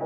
สว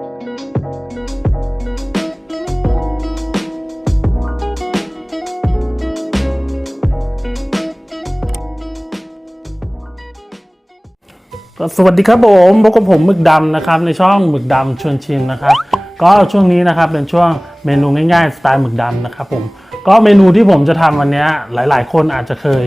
ัสดีครับผมพบกับผมหมึกดำนะครับ ในช่องหมึกดำชวนชิมนะครับ ก็ช่วงนี้นะครับเป็นช่วงเมนูง่ายๆสไตล์หมึกดำนะครับผมก็เมนูที่ผมจะทำวันนี้หลายๆ คนอาจจะเคย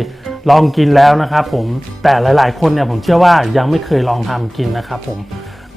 ลองกินแล้วนะครับผมแต่หลายๆ คนเนี่ยผมเชื่อว่ายังไม่เคยลองทำกินนะครับผม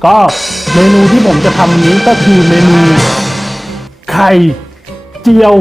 ก็ เมนูที่ผมจะทำนนี้ก็คือเมนู ไข่ เจียว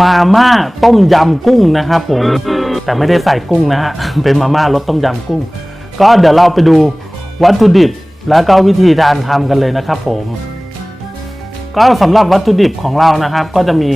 มาม่าต้มยำกุ้งนะครับผม แต่ไม่ได้ใส่กุ้งนะฮะ เป็นมาม่ารสต้มยำกุ้ง ก็เดี๋ยวเราไปดูวัตถุดิบแล้วก็วิธีการทำกันเลยนะครับผม ก็สำหรับวัตถุดิบของเรานะครับ ก็จะมี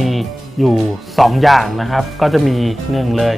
อยู่ 2 อย่างนะครับ ก็จะมีหนึ่งเลย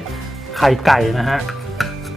ไข่ไก่นะฮะ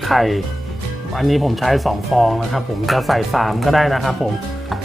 ไข่ อันนี้ผมใช้ 2 ฟองนะครับ ผมจะใส่ 3 ก็ได้นะครับผม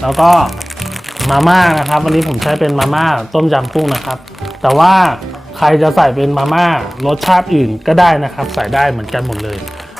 แล้วก็มาม่านะครับ วันนี้ผมใช้เป็นมาม่าต้มยำกุ้งนะครับ แต่ว่าใครจะใส่เป็นมาม่ารสชาติอื่นก็ได้นะครับ ใส่ได้เหมือนกันหมดเลย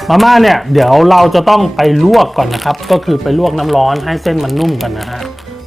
มาม่าเนี่ยเดี๋ยวเราจะต้องไปลวกก่อนนะครับ ก็คือไปลวกน้ำร้อนให้เส้นมันนุ่มกันนะฮะ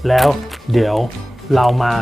แล้วเดี๋ยวเรามา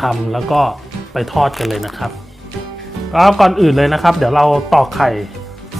ทำแล้วก็ไปทอดกันเลยนะครับก็ก่อนอื่นเลยนะครับ เดี๋ยวเราตอกไข่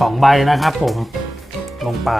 สองใบนะครับ ผม ลงไป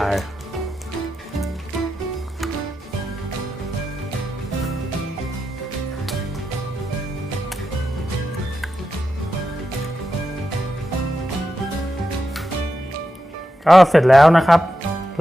ก็เสร็จแล้วนะครับ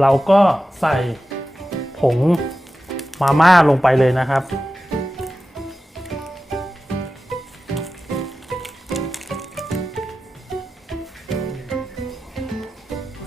เราก็ใส่ผงมาม่าลงไปเลยนะครับ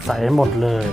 ใส่หมดเลย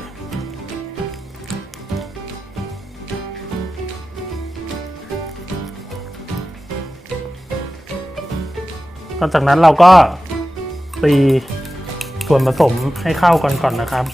ก็จากนั้นเราก็ตีส่วนผสมให้เข้ากันก่อนนะครับ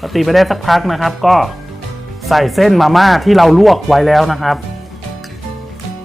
ก็ตีไปได้สักพักนะครับ ก็ใส่เส้นมาม่าที่เราลวกไว้แล้วนะครับ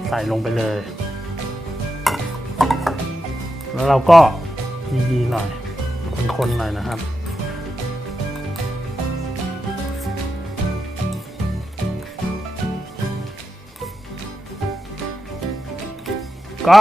ใส่ลงไปเลย แล้วเราก็ยีๆหน่อยคนๆหน่อยนะครับ ก็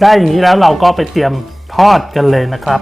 ได้อย่างนี้แล้วเราก็ไปเตรียมทอดกันเลยนะครับ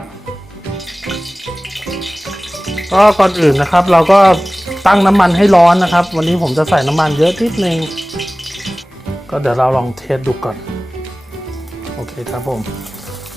ก็ก่อนอื่นนะครับ เราก็ตั้งน้ำมันให้ร้อนนะครับ วันนี้ผมจะใส่น้ำมันเยอะนิดนึง ก็เดี๋ยวเราลองเทสดูก่อน โอเคครับผม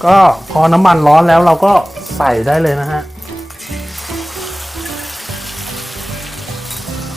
ก็พอน้ำมันร้อนแล้วเราก็ใส่ได้เลยนะฮะ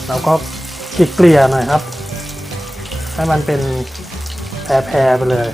เราก็กเกลี่ยหน่อยครับ ให้มันเป็น แพรๆไปเลย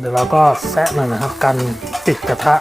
เดี๋ยวเราก็แซะหน่อยนะครับ กันติดกระทะ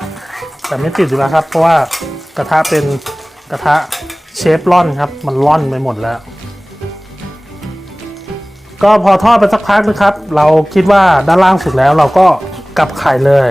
แต่ไม่ติดอยู่แล้วครับ เพราะว่ากระทะเป็นกระทะเชฟร่อนครับ มันร่อนไปหมดแล้ว ก็พอทอดไปสักพักนะครับ เราคิดว่าด้านล่างสุกแล้วเราก็กลับไข่เลย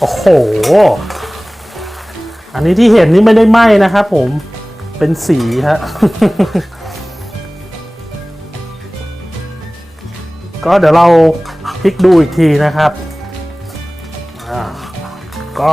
โอ้โห อันนี้ที่เห็นนี่ไม่ได้ไหม้นะครับผมเป็นสีฮะก็เดี๋ยวเราพลิกดูอีกทีนะครับอ่าก็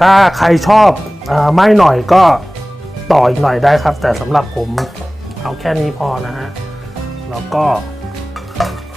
ถ้าใครชอบอาไหม้หน่อยก็ต่ออีกหน่อยได้ครับ แต่สำหรับผมเอาแค่นี้พอนะฮะ แล้วก็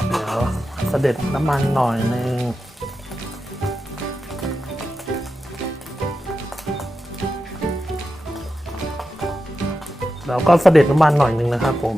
เดี๋ยวเสด็จน้ำมันหน่อยนึง แล้วก็เสด็จน้ำมันหน่อยนึงนะครับผม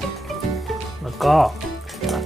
แล้วก็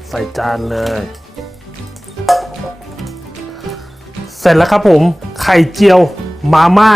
ใส่จานเลย เสร็จแล้วครับผมไข่เจียวมาม่า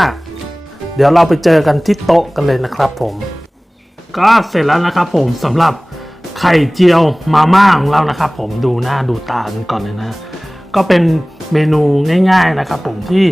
เดี๋ยวเราไปเจอกันที่โต๊ะกันเลยนะครับผม ก็เสร็จแล้วนะครับผมสำหรับไข่เจียวมาม่าของเรานะครับ ผมดูหน้าดูตากันก่อนเลยนะ ก็เป็นเมนูง่าย ๆนะครับ ผมที่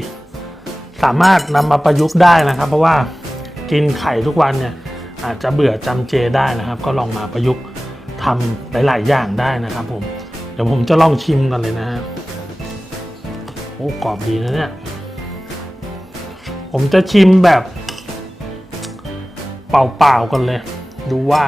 สามารถนำมาประยุกต์ได้นะครับ เพราะว่ากินไข่ทุกวันเนี่ย อาจจะเบื่อจำเจได้นะครับ ก็ลองมาประยุกต์ทำหลาย ๆ อย่างได้นะครับผมเดี๋ยวผมจะลองชิมกันเลยนะฮะโอ้กรอบดีนะเนี่ยผมจะชิมแบบ เปล่าๆกันเลย ดูว่า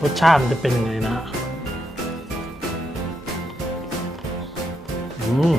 รสชาติมันจะเป็นยังไงนะฮะม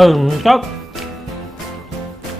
ออก็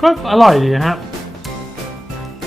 ก็อร่อยดีนะครับ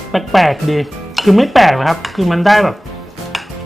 แปลกๆดี คือไม่แปลกนะครับ คือมันได้แบบ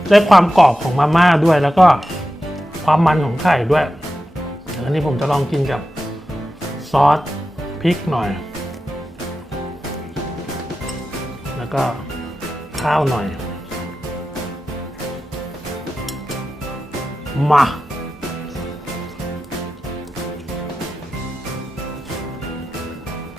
ได้ความกรอบของมาม่าด้วย แล้วก็ความมันของไข่ด้วยอันนี้ผมจะลองกินกับซอสพริกหน่อย แล้วก็ข้าวหน่อย มา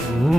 อืม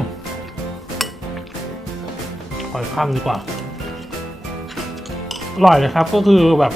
ขอยข้ามดีกว่า อร่อยเลยครับก็คือแบบ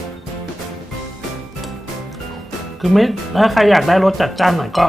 คือไม่ถ้าใครอยากได้รสจัดจ้านหน่อยก็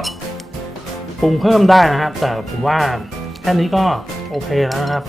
ปรุงเพิ่มได้นะครับ แต่ผมว่าแค่นี้ก็โอเคแล้วนะครับ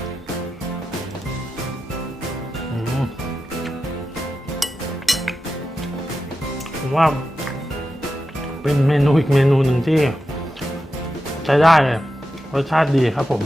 ผมว่าเป็นเมนูอีกเมนูหนึ่งที่ใช้ได้เลย รสชาติดีครับผม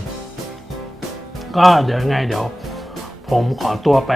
ก็เดี๋ยวยังไงเดี๋ยว ผมขอตัวไป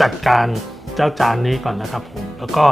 จัดการเจ้าจานนี้ก่อนนะครับผม แล้วก็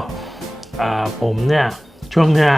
ผมเนี่ยช่วงเนี้ย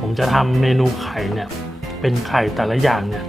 ผมจะทำเมนูไข่เนี่ย เป็นไข่แต่ละอย่างเนี่ย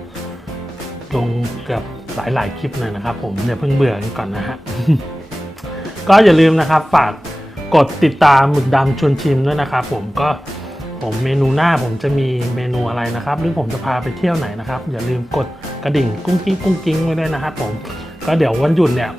ลงเกือบหลายๆคลิปเลยนะครับ ผมอย่าเพิ่งเบื่อก่อนนะฮะก็อย่าลืมนะครับฝากกดติดตามหมึกดำชวนชิมด้วยนะครับผมก็ ผมเมนูหน้าผมจะมีเมนูอะไรนะครับ หรือผมจะพาไปเที่ยวไหนนะครับ อย่าลืมกดกระดิ่งกุ้งกิ้งกุ้งกิ้งไว้ด้วยนะครับ ผมก็เดี๋ยววันหยุดเนี่ย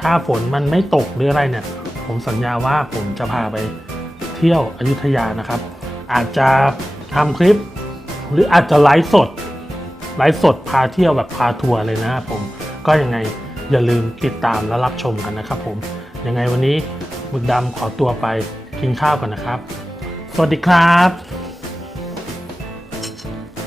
ถ้าฝนมันไม่ตกหรืออะไรเนี่ย ผมสัญญาว่าผมจะพาไปเที่ยวอยุธยานะครับ อาจจะทำคลิป หรืออาจจะไลฟ์สดไลฟ์สดพาเที่ยวแบบพาทัวร์เลยนะครับผมก็ยังไงอย่าลืมติดตามและรับชมกันนะครับผมยังไงวันนี้หมึกดำขอตัวไปกินข้าวก่อนนะครับ สวัสดีครับ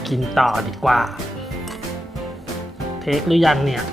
กินต่อดีกว่า เทคหรือยังเนี่ย